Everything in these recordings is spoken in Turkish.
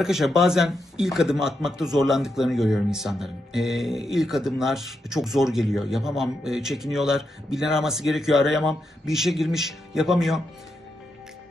Arkadaşlar bazen ilk adımı atmakta zorlandıklarını görüyorum insanların. Ee, ilk adımlar çok zor geliyor. Yapamam, e, çekiniyorlar. Birileri araması gerekiyor, arayamam. Bir işe girmiş, yapamıyor.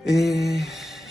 Ee,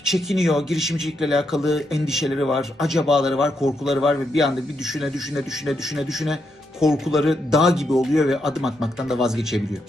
çekiniyor. Girişimcilikle alakalı endişeleri var, acabaları var, korkuları var ve bir anda bir düşüne düşüne düşüne düşüne düşüne korkuları dağ gibi oluyor ve adım atmaktan da vazgeçebiliyor.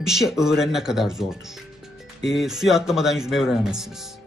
Bir şey öğrenene kadar zordur. Ee, suya atlamadan yüzmeyi öğrenemezsiniz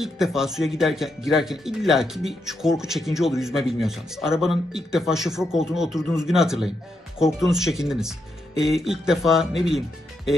ilk defa suya giderken girerken illaki bir korku çekince olur yüzme bilmiyorsanız. Arabanın ilk defa şoför koltuğuna oturduğunuz günü hatırlayın. Korktuğunuz çekindiniz. Ee, ilk defa ne bileyim e,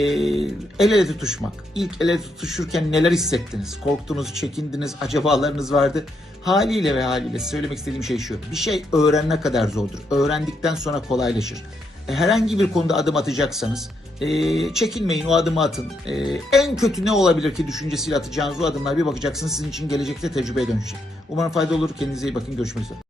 el ele tutuşmak. İlk el ele tutuşurken neler hissettiniz? Korktunuz, çekindiniz, acabalarınız vardı. Haliyle ve haliyle söylemek istediğim şey şu. Bir şey öğrenene kadar zordur. Öğrendikten sonra kolaylaşır. E, herhangi bir konuda adım atacaksanız e, çekinmeyin o adımı atın. E, en kötü ne olabilir ki düşüncesiyle atacağınız o adımlar bir bakacaksınız sizin için gelecekte tecrübeye dönüşecek. Umarım faydalı olur. Kendinize iyi bakın. Görüşmek üzere.